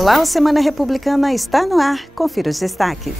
Olá, o Semana Republicana está no ar. Confira os destaques.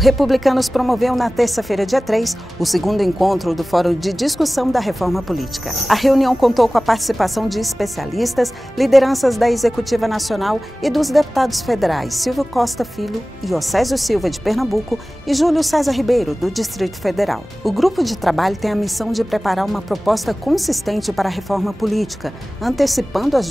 Republicanos promoveu na terça-feira, dia 3, o segundo encontro do Fórum de Discussão da Reforma Política. A reunião contou com a participação de especialistas, lideranças da Executiva Nacional e dos deputados federais Silvio Costa Filho, Iocésio Silva, de Pernambuco, e Júlio César Ribeiro, do Distrito Federal. O grupo de trabalho tem a missão de preparar uma proposta consistente para a reforma política, antecipando as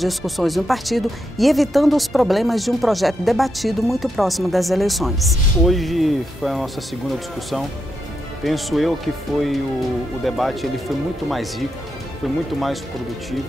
discussões no partido e evitando os problemas de um projeto debatido muito próximo das eleições. Hoje foi a nossa segunda discussão. Penso eu que foi o, o debate, ele foi muito mais rico, foi muito mais produtivo.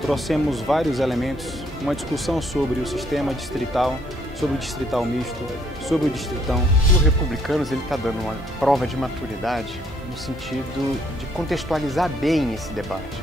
Trouxemos vários elementos, uma discussão sobre o sistema distrital, sobre o distrital misto, sobre o distritão. O Republicanos ele está dando uma prova de maturidade no sentido de contextualizar bem esse debate.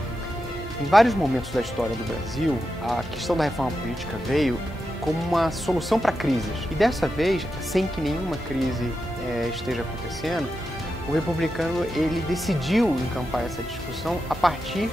Em vários momentos da história do Brasil, a questão da reforma política veio como uma solução para crises. E dessa vez, sem que nenhuma crise é, esteja acontecendo, o republicano ele decidiu encampar essa discussão a partir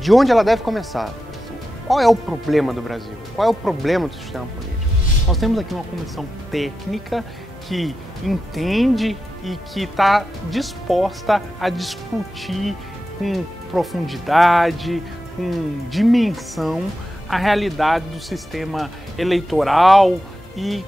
de onde ela deve começar. Assim, qual é o problema do Brasil? Qual é o problema do sistema político? Nós temos aqui uma comissão técnica que entende e que está disposta a discutir com profundidade, com dimensão a realidade do sistema eleitoral e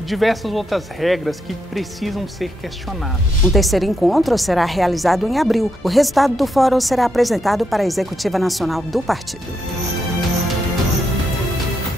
diversas outras regras que precisam ser questionadas. Um terceiro encontro será realizado em abril. O resultado do fórum será apresentado para a Executiva Nacional do partido.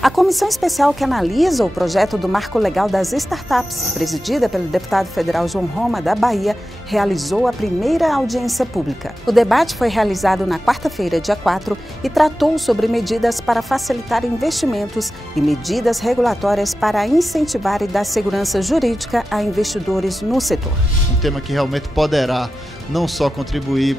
A comissão especial que analisa o projeto do Marco Legal das Startups, presidida pelo deputado federal João Roma, da Bahia, realizou a primeira audiência pública. O debate foi realizado na quarta-feira, dia 4, e tratou sobre medidas para facilitar investimentos e medidas regulatórias para incentivar e dar segurança jurídica a investidores no setor. Um tema que realmente poderá não só contribuir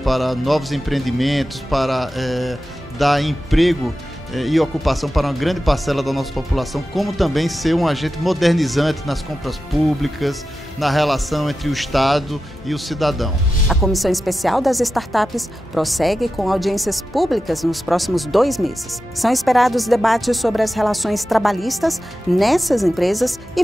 para novos empreendimentos, para é, dar emprego e ocupação para uma grande parcela da nossa população, como também ser um agente modernizante nas compras públicas, na relação entre o Estado e o cidadão. A Comissão Especial das Startups prossegue com audiências públicas nos próximos dois meses. São esperados debates sobre as relações trabalhistas nessas empresas e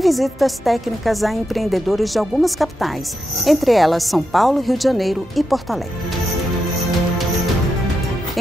visitas técnicas a empreendedores de algumas capitais, entre elas São Paulo, Rio de Janeiro e Porto Alegre.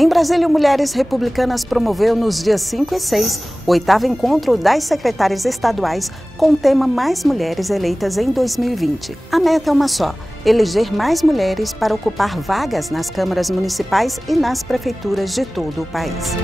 Em Brasília, Mulheres Republicanas promoveu nos dias 5 e 6 o oitavo encontro das secretárias estaduais com o tema Mais Mulheres Eleitas em 2020. A meta é uma só: eleger mais mulheres para ocupar vagas nas câmaras municipais e nas prefeituras de todo o país.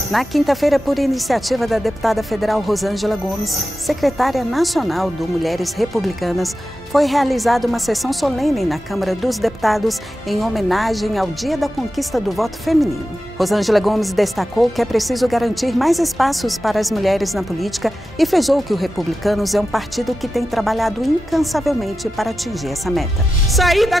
Na quinta-feira, por iniciativa da deputada federal Rosângela Gomes, secretária nacional do Mulheres Republicanas, foi realizada uma sessão solene na Câmara dos Deputados em homenagem ao Dia da Conquista do Voto Feminino. Rosângela Gomes destacou que é preciso garantir mais espaços para as mulheres na política e frisou que o Republicanos é um partido que tem trabalhado incansavelmente para atingir essa meta. Saí da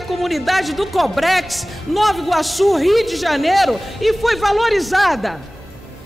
comunidade do Cobrex, Nova Iguaçu, Rio de Janeiro e foi valorizada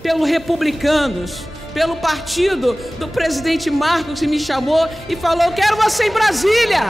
pelo Republicanos, pelo partido do presidente Marcos que me chamou e falou: quero você em Brasília,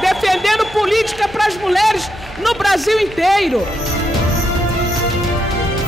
defendendo política para as mulheres no Brasil inteiro.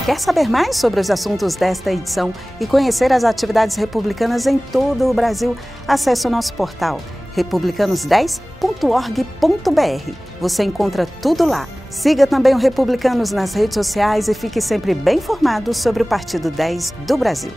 Quer saber mais sobre os assuntos desta edição e conhecer as atividades republicanas em todo o Brasil? Acesse o nosso portal republicanos10.org.br. Você encontra tudo lá. Siga também o Republicanos nas redes sociais e fique sempre bem informado sobre o Partido 10 do Brasil.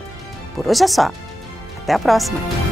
Por hoje é só. Até a próxima!